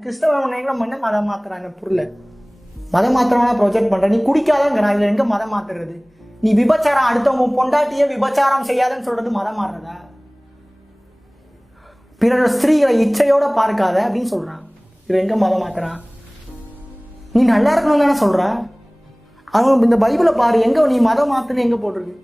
கிறிஸ்தவ உன்னை பண்ண மதம் மாத்துறாங்க புரியல. மதம் மாத்திரமான ப்ரொஜெக்ட் பண்ற. நீ குடிக்காதங்கிறான் இதுல எங்க மதம் மாத்துறது? நீ விபச்சாரம் அடுத்தவங்க பொண்டாட்டிய விபச்சாரம் செய்யாதன்னு சொல்றது மதம் மாறுறதா? பிறர் ஸ்திரீகளை இச்சையோட பார்க்காத அப்படின்னு சொல்றான். இது எங்க மதம் மாத்துறான்? நீ நல்லா இருக்கணும் தானே சொல்ற? அவன் இந்த பைபிளை பாரு எங்க நீ மதம் மாத்துன்னு எங்க போட்டிருக்கு?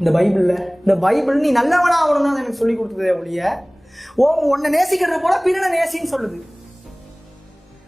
இந்த பைபிள்ல இந்த பைபிள் நீ நல்லவனா ஆகணும் தான் எனக்கு சொல்லி கொடுத்ததே ஒழிய ஓ உன்னை நேசிக்கிறது போல பிறனை நேசின்னு சொல்லுது.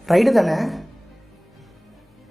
ரைடு தானே?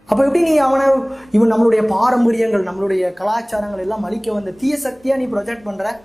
அப்ப எப்படி நீ அவனை இவன் நம்மளுடைய பாரம்பரியங்கள் நம்மளுடைய கலாச்சாரங்கள் எல்லாம் அழிக்க வந்த தீய சக்தியா நீ ப்ரொஜெக்ட் பண்ற?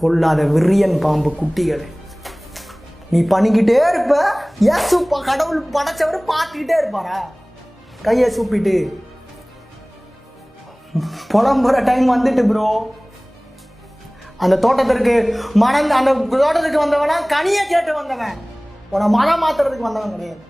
பொல்லாத விரியன் பாம்பு குட்டிகளை. நீ பண்ணிக்கிட்டே இருப்ப ஏசு ப- கடவுள் படைச்சவர் பார்த்துக்கிட்டே இருப்பாரா? கையை சூப்பிட்டு. புலம்புற டைம் வந்துட்டு ப்ரோ அந்த தோட்டத்திற்கு மணந்து அந்த தோட்டத்துக்கு வந்தவனா கனியை கேட்டு வந்தவன். உன மனம் மாத்துறதுக்கு வந்தவன் கிடையாது.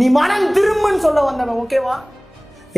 நீ மனம் திரும்புன்னு சொல்ல வந்தவன் ஓகேவா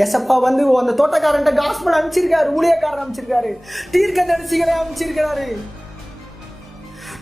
எசப்பா வந்து அந்த தோட்டக்காரன்ட்ட காஸ்பல் அனுப்பிச்சிருக்காரு ஊழியக்காரன் அனுப்பிச்சிருக்காரு தீர்க்க தரிசிகளை அனுப்பிச்சிருக்கிறாரு.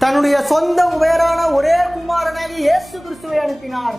தன்னுடைய சொந்த உயரான ஒரே குமாரனாகி இயேசு கிறிஸ்துவை அனுப்பினார்.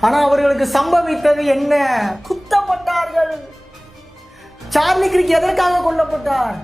ஆனா அவர்களுக்கு சம்பவித்தது என்ன? குத்தப்பட்டார்கள். சார்லி கிரிக் எதற்காக கொல்லப்பட்டார்?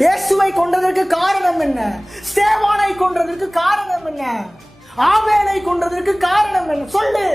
இயேசுவை கொண்டதற்கு காரணம் என்ன? ஸ்தேவானை கொன்றதற்கு காரணம் என்ன? ஆவேனை கொன்றதற்கு காரணம் என்ன? சொல்லு.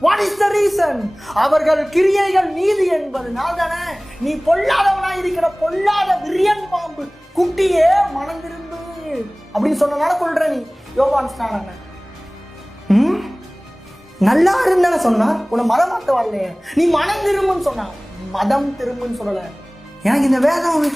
வாட் இஸ் த ரீசன் அவர்கள் கிரியைகள் நீதி என்பதனால் தானே. நீ பொல்லாதவனாய் இருக்கிற பொல்லாத விரியன் பாம்பு குட்டியே மனம் அப்படின்னு சொன்னனால கொள்ற நீ. யோகான் ஸ்நானன் ம்? நல்லா இருந்தானே சொன்னா உன மதம் மாத்த வரலையே. நீ மனம் திரும்புன்னு சொன்னா. மதம் திரும்புன்னு சொல்லலை. எனக்கு இந்த வேதம்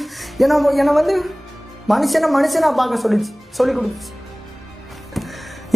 என்னை என்னை வந்து மனுஷனை மனுஷனாக பார்க்க சொல்லிச்சு சொல்லி கொடுத்துச்சு.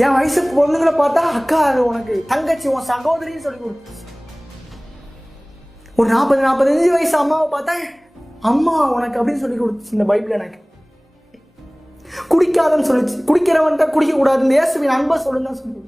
என் வயசு பொண்ணுங்களை பார்த்தா அக்கா அது உனக்கு தங்கச்சி உன் சகோதரின்னு சொல்லி கொடுத்துச்சு. ஒரு நாற்பது நாற்பத்தஞ்சு வயசு அம்மாவை பார்த்தா அம்மா உனக்கு அப்படின்னு சொல்லி கொடுத்துச்சு இந்த பைபிள் எனக்கு. குடிக்காதன்னு சொல்லிச்சு. குடிக்கிறவன்ட்ட குடிக்க கூடாது இந்த இயேசுவின் அன்பை சொல்லுன்னு தான் சொல்லி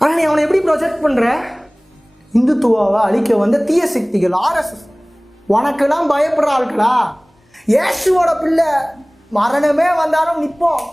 ஆனால் நீ அவனை எப்படி ப்ரொஜெக்ட் பண்ணுற இந்துத்துவாவை அழிக்க வந்த தீய சக்திகள் ஆர்எஸ்எஸ் உனக்கெல்லாம் பயப்படுற ஆட்களா? இயேசுவோட பிள்ளை மரணமே வந்தாலும் நிப்போம்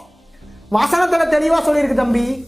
வசனத்தில் தெளிவா சொல்லியிருக்கு தம்பி.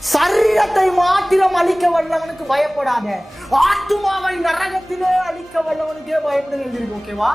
சரீரத்தை மாத்திரம் அழிக்க வல்லவனுக்கு பயப்படாத. ஆத்துமாவை நரகத்திலே அழிக்க வல்லவனுக்கே பயப்பட எழுதிருக்கு ஓகேவா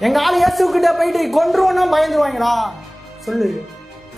எங்க ஆள் இயேசு கிட்ட போயிட்டு கொன்றுவோம்னா பயந்துருவாங்களா? சொல்லு.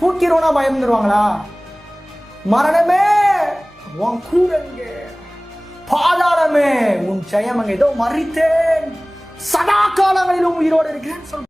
தூக்கிடுவோம்னா பயந்துருவாங்களா? மரணமே உன் கூட பாதா உன் ஜெயம் அங்க ஏதோ மறித்தேன். சதா காலங்களிலும் உயிரோடு இருக்கிறேன். சொல்